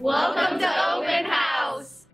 Welcome to Open House!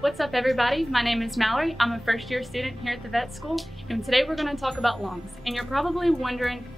What's up everybody? My name is Mallory. I'm a first year student here at the vet school and today we're going to talk about lungs. And you're probably wondering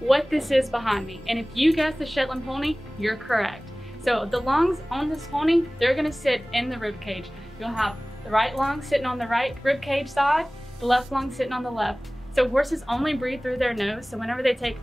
what this is behind me. And if you guessed the Shetland pony, you're correct. So the lungs on this pony, they're going to sit in the rib cage. You'll have the right lung sitting on the right rib cage side, the left lung sitting on the left. So horses only breathe through their nose. So whenever they take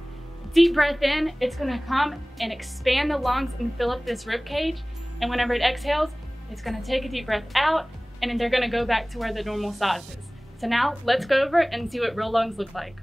deep breath in, it's going to come and expand the lungs and fill up this rib cage. And whenever it exhales, it's gonna take a deep breath out and then they're gonna go back to where the normal size is. So now let's go over it and see what real lungs look like.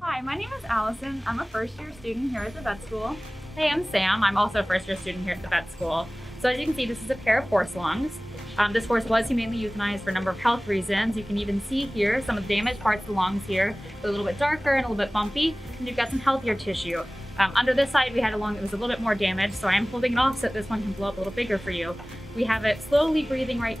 Hi, my name is Allison. I'm a first year student here at the vet school. Hey, I'm Sam. I'm also a first year student here at the vet school. So as you can see, this is a pair of horse lungs. Um, this horse was humanely euthanized for a number of health reasons. You can even see here some of the damaged parts of the lungs here. A little bit darker and a little bit bumpy, and you've got some healthier tissue. Um, under this side, we had a lung that was a little bit more damaged, so I am holding it off so this one can blow up a little bigger for you. We have it slowly breathing right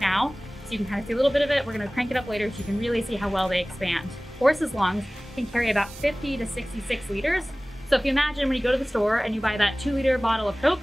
now, so you can kind of see a little bit of it. We're gonna crank it up later so you can really see how well they expand. Horses' lungs can carry about 50 to 66 liters. So if you imagine when you go to the store and you buy that two liter bottle of Coke,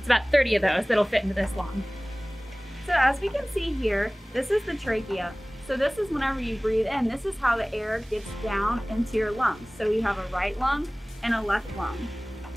it's about 30 of those that'll fit into this lung. So as we can see here, this is the trachea. So this is whenever you breathe in, this is how the air gets down into your lungs. So you have a right lung and a left lung.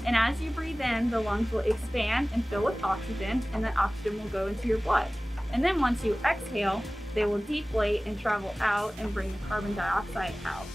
And as you breathe in, the lungs will expand and fill with oxygen, and that oxygen will go into your blood. And then once you exhale, they will deflate and travel out and bring the carbon dioxide out.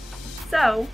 So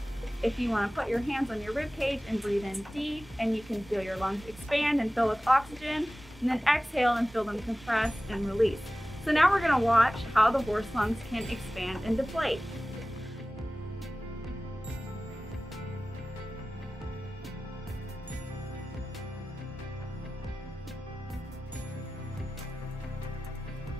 if you want to put your hands on your rib cage and breathe in deep, and you can feel your lungs expand and fill with oxygen, and then exhale and feel them compress and release. So now we're going to watch how the horse lungs can expand and deflate.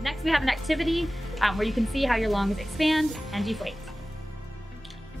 Next, we have an activity um, where you can see how your lungs expand and deflate.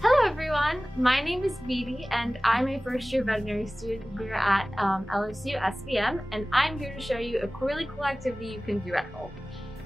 Hello everyone, my name is Vidi and I'm a first year veterinary student here at um, LSU SVM and I'm here to show you a really cool activity you can do at home.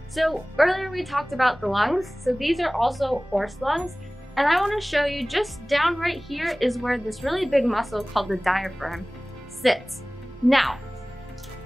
So earlier we talked about the lungs, so these are also horse lungs and I want to show you just down right here is where this really big muscle called the diaphragm sits. Now,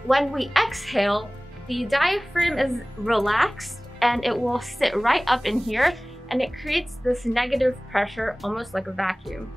when we exhale, the diaphragm is relaxed and it will sit right up in here and it creates this negative pressure almost like a vacuum.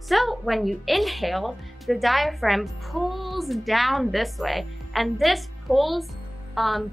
So when you inhale, the diaphragm pulls down this way and this pulls um,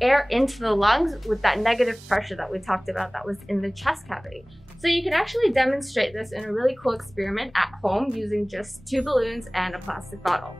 air into the lungs with that negative pressure that we talked about that was in the chest cavity. So you can actually demonstrate this in a really cool experiment at home using just two balloons and a plastic bottle.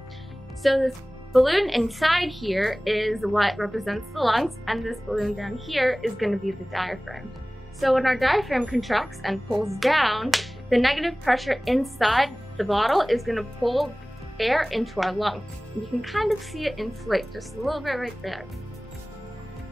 So this balloon inside here is what represents the lungs and this balloon down here is going to be the diaphragm. So when our diaphragm contracts and pulls down, the negative pressure inside the bottle is going to pull air into our lungs. And you can kind of see it inflate just a little bit right there.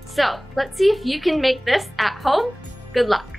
So let's see if you can make this at home. Good luck.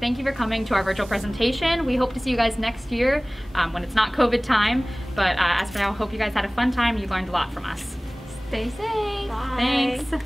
Thank you for coming to our virtual presentation. We hope to see you guys next year um, when it's not COVID time. But uh, as for now, hope you guys had a fun time. You learned a lot from us. Stay safe. Bye. Thanks.